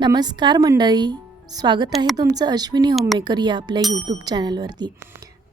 नमस्कार मंडळी स्वागत आहे तुमचं अश्विनी होममेकर या आपल्या यूट्यूब चॅनलवरती.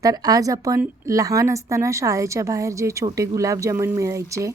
तर आज आपण लहान असताना शाळेच्या बाहेर जे छोटे गुलाबजामुन मिळायचे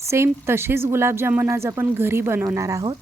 सेम तसेच गुलाबजामुन आज आपण घरी बनवणार आहोत.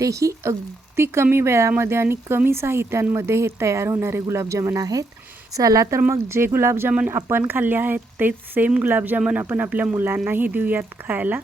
तेही अगदी कमी वेळामध्ये आणि कमी साहित्यांमध्ये हे तयार होणारे गुलाबजामुन आहेत. चला तर मग जे गुलाबजामुन आपण खाल्ले आहेत तेच सेम गुलाबजामुन आपण आपल्या मुलांनाही देऊयात खायला.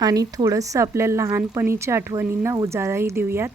आणि थोडंसं आपल्या लहानपणीच्या आठवणींना उजाळाही देऊयात.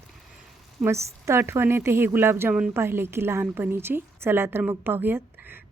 मस्त आठवण येते हे गुलाबजामुन पाहिले की लहानपणीची. चला तर मग पाहूयात.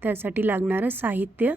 त्यासाठी लागणारं साहित्य.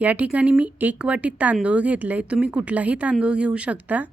या ठिकाणी मी एक वाटी तांदूळ घेतलं आहे तुम्ही कुठलाही तांदूळ घेऊ शकता.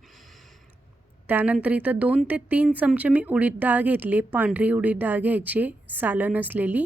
त्यानंतर इथं दोन ते तीन चमचे मी उडीद डाळ घेतली. पांढरी उडीद डाळ घ्यायची. सालं नसलेली.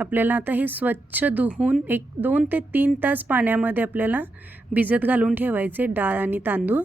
आपल्याला आता हे स्वच्छ धुवून एक दोन ते तीन तास पाण्यामध्ये आपल्याला भिजत घालून ठेवायचे डाळ आणि तांदूळ.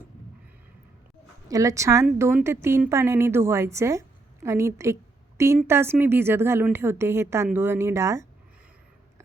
याला छान दोन ते तीन पाण्याने धुवायचं आहे आणि एक तीन तास मी भिजत घालून ठेवते हे तांदूळ आणि डाळ.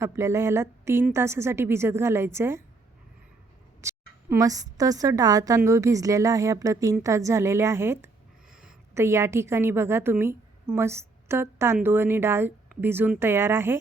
आपल्याला ह्याला तीन तासासाठी भिजत घालायचं. आहे मस्त असं डाळ तांदूळ भिजलेलं आहे आपलं तीन तास झालेले आहेत. तर या ठिकाणी बघा तुम्ही मस्त तांदूळ आणि डाळ भिजून तयार आहे.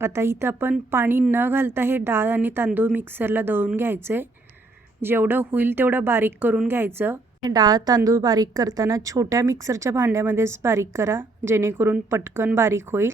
आता इथं आपण पाणी न घालता हे डाळ आणि तांदूळ मिक्सरला दळून घ्यायचं. आहे जेवढं होईल तेवढं बारीक करून घ्यायचं. डाळ तांदूळ बारीक करताना छोट्या मिक्सरच्या भांड्यामध्येच बारीक करा जेणेकरून पटकन बारीक होईल.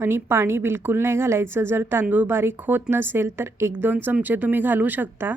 आणि पाणी बिलकुल नाही घालायचं. जर तांदूळ बारीक होत नसेल तर एक दोन चमचे तुम्ही घालू शकता.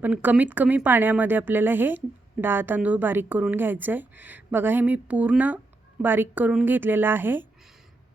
पण कमीत कमी पाण्यामध्ये आपल्याला हे डाळ तांदूळ बारीक करून घ्यायचं आहे बघा हे मी पूर्ण बारीक करून घेतलेलं आहे.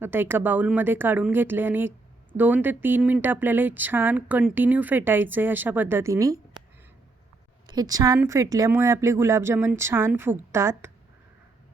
आता एका बाऊलमध्ये काढून घेतले आणि एक दोन ते तीन मिनटं आपल्याला हे छान कंटिन्यू फेटायचं आहे अशा पद्धतीने. हे छान फेटल्यामुळे आपले गुलाबजामुन छान फुगतात.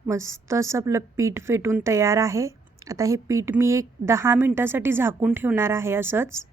मस्त असं आपलं पीठ फेटून तयार आहे. आता हे पीठ मी एक दहा मिनटासाठी झाकून ठेवणार आहे असंच.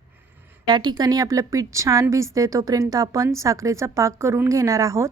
या ठिकाणी आपलं पीठ छान भिजते तोपर्यंत आपण साखरेचा पाक करून घेणार आहोत.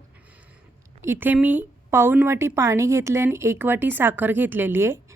इथे मी पाऊन वाटी पाणी घेतले आणि एक वाटी साखर घेतलेली आहे.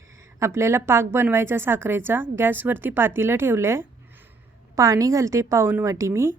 आपल्याला पाक बनवायचा साखरेचा. गॅसवरती पातीलं ठेवलं आहे पाणी घालते पाऊन वाटी मी.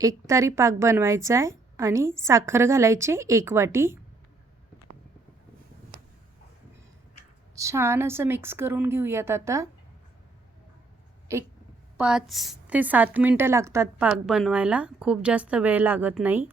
एक तारी पाक बनवायचा आहे आणि साखर घालायची एक वाटी. छान असं मिक्स करून घेऊयात आता. एक पाच ते सात मिनटं लागतात पाक बनवायला. खूप जास्त वेळ लागत नाही.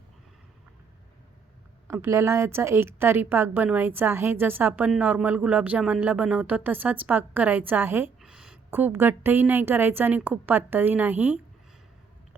आपल्याला याचा एक तारी पाक बनवायचा आहे. जसं आपण नॉर्मल गुलाबजामुनला बनवतो तसाच पाक करायचा आहे. खूप घट्टही नाही करायचा आणि खूप पातळही नाही.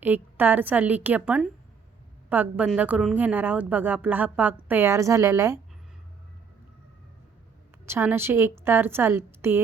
एक तार चालली की आपण पाक बंद करून घेणार आहोत. बघा आपला हा पाक तयार झालेला आहे. छान अशी एक तार चालते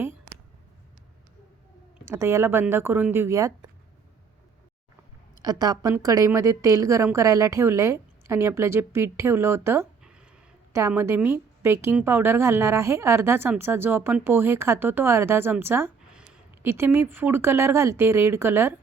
आता याला बंद करून देऊयात. आता आपण कढईमध्ये तेल गरम करायला ठेवलं आहे आणि आपलं जे पीठ ठेवलं होतं त्यामध्ये मी बेकिंग पावडर घालणार आहे. अर्धा चमचा जो आपण पोहे खातो तो अर्धा चमचा. इथे मी फूड कलर घालते रेड कलर.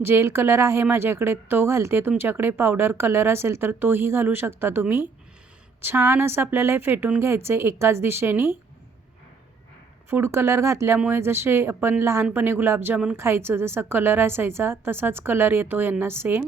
जेल कलर आहे माझ्याकडे तो घालते. तुमच्याकडे पावडर कलर असेल तर तोही घालू शकता तुम्ही. छान असं आपल्याला हे फेटून घ्यायचं आहे एकाच दिशेने. फूड कलर घातल्यामुळे जसे आपण लहानपणी गुलाबजामुन खायचं जसा कलर असायचा तसाच कलर येतो यांना सेम.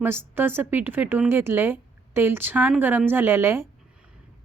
मस्त असं पीठ फेटून घेतलं आहे तेल छान गरम झालेलं आहे.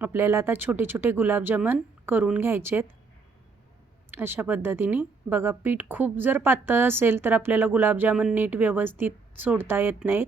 आपल्याला आता छोटे छोटे गुलाबजामन करून घ्यायचे आहेत अशा पद्धतीने. बघा पीठ खूप जर पातळ असेल तर आपल्याला गुलाबजामुन नीट व्यवस्थित सोडता येत नाहीत.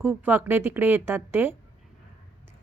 खूप वाकडे तिकडे येतात ते.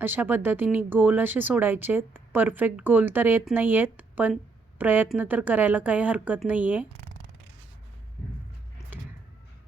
अशा पद्धतीने गोल असे सोडायचे आहेत परफेक्ट गोल तर येत नाही आहेत पण प्रयत्न तर करायला काही हरकत नाही आहे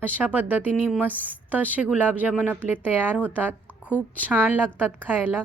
अशा पद्धतीने मस्त असे गुलाबजामुन आपले तयार होतात. खूप छान लागतात खायला.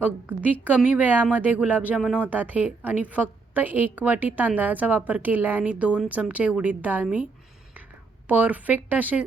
अगदी कमी वेळामध्ये गुलाबजामुन होतात हे. आणि फक्त एक वाटी तांदळाचा वापर केला आहे आणि दोन चमचे उडीद डाळ मी. परफेक्ट असे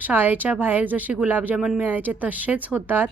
शाळेच्या बाहेर जशी गुलाबजामुन मिळायचे तसेच होतात.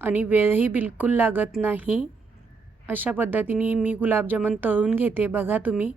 आणि वेळही बिलकुल लागत नाही. अशा पद्धतीने मी गुलाबजामुन तळून घेते. बघा तुम्ही.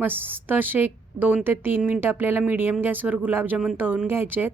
मस्त असे दोन ते तीन मिनटं आपल्याला मीडियम गॅसवर गुलाबजामुन तळून घ्यायचे आहेत.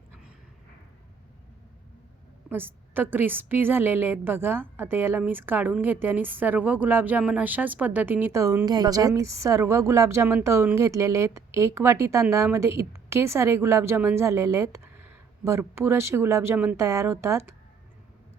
मस्त क्रिस्पी झालेले आहेत बघा. आता याला मी काढून घेते आणि सर्व गुलाबजामुन अशाच पद्धतीने तळून घ्यायचे बघा मी सर्व गुलाबजामुन तळून घेतलेले आहेत. एक वाटी तांदळामध्ये इतके सारे गुलाबजामुन झालेले आहेत. भरपूर असे गुलाबजामुन तयार होतात.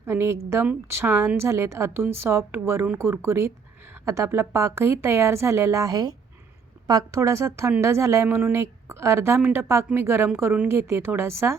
आणि एकदम छान झालेत आतून सॉफ्ट वरून कुरकुरीत. आता आपला पाकही तयार झालेला आहे. पाक थोडासा थंड झाला आहे म्हणून एक अर्धा मिनटं पाक मी गरम करून घेते थोडासा.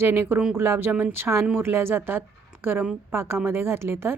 जेणेकरून गुलाबजामुन छान मुरल्या जातात गरम पाकामध्ये घातले तर.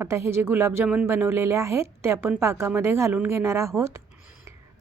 आता हे जे गुलाबजामुन बनवलेले आहेत ते आपण पाकामध्ये घालून घेणार आहोत.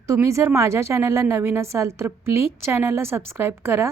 तुम्ही जर माझ्या चॅनलला नवीन असाल तर प्लीज चॅनलला सबस्क्राईब करा.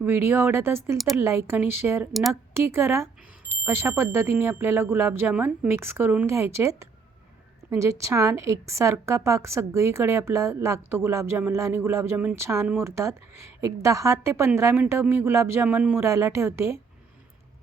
व्हिडिओ आवडत असतील तर लाईक आणि शेअर नक्की करा. अशा पद्धतीने आपल्याला गुलाबजामुन मिक्स करून घ्यायचेत. म्हणजे छान एकसारखा पाक सगळीकडे आपला लागतो गुलाबजामुनला आणि गुलाबजामुन छान मुरतात. एक दहा ते पंधरा मिनटं मी गुलाबजामुन मुरायला ठेवते.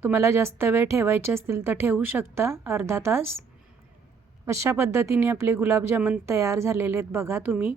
तुम्हाला जास्त वेळ ठेवायचे असतील तर ठेवू शकता अर्धा तास. अशा पद्धतीने आपले गुलाबजामुन तयार झालेले आहेत बघा तुम्ही.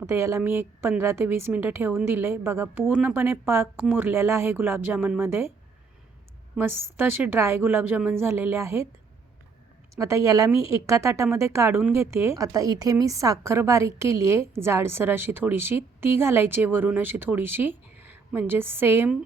आता याला मी एक पंधरा ते वीस मिनटं ठेवून दिले. बघा पूर्णपणे पाक मुरलेला आहे गुलाबजामुनमध्ये. मस्त असे ड्राय गुलाबजामुन झालेले आहेत. आता याला मी एका ताटामध्ये काढून घेते. आता इथे मी साखर बारीक केली आहे. जाडसर अशी थोडीशी ती घालायची वरून अशी थोडीशी. म्हणजे सेम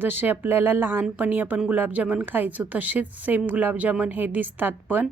जसे आपल्याला लहानपणी आपण गुलाबजामुन खायचो तसेच सेम गुलाबजामुन हे दिसतात पण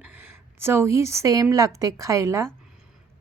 चवही सेम लागते खायला.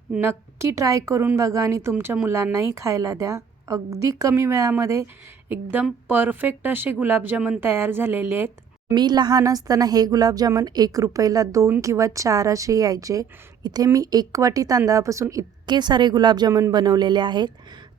नक्की ट्राय करून बघा आणि तुमच्या मुलांनाही खायला द्या. अगदी कमी वेळामध्ये एकदम परफेक्ट असे गुलाबजामुन तयार झालेले आहेत. मी लहान असताना हे गुलाबजामुन एक रुपयाला दोन किंवा चार असे यायचे. इथे मी एक वाटी तांदळापासून इतके सारे गुलाबजामुन बनवलेले आहेत.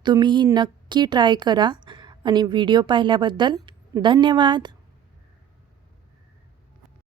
तुम्हीही नक्की ट्राय करा आणि व्हिडिओ पाहिल्याबद्दल धन्यवाद.